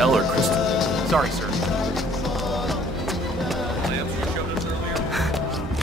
tell her, Kristen. Sorry, sir.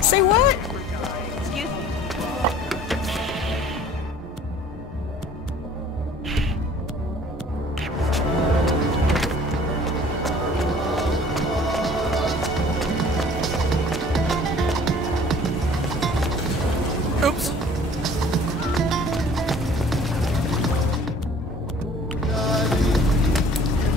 Say what?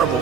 Terrible.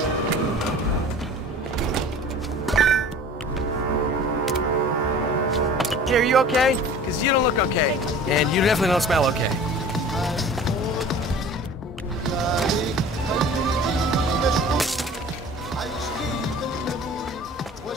Hey, are you okay? Because you don't look okay. And you definitely don't smell okay.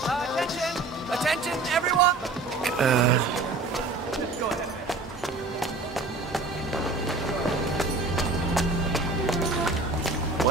Uh, attention! Attention, everyone!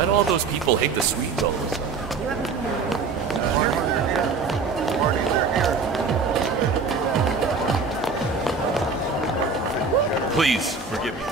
Why do all those people hate the sweet dolls? Please, forgive me.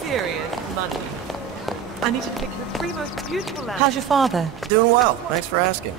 Serious money. I need to pick the three most beautiful lamps. How's your father? Doing well. Thanks for asking.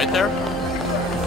Right there?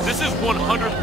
This is 100%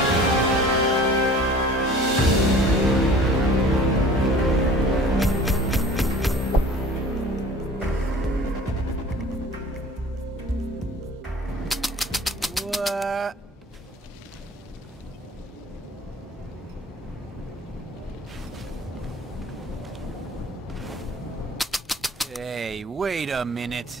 Hey, wait a minute.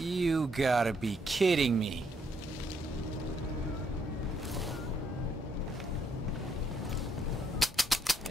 You gotta be kidding me.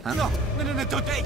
Huh? No, no, no, no, don't, hey,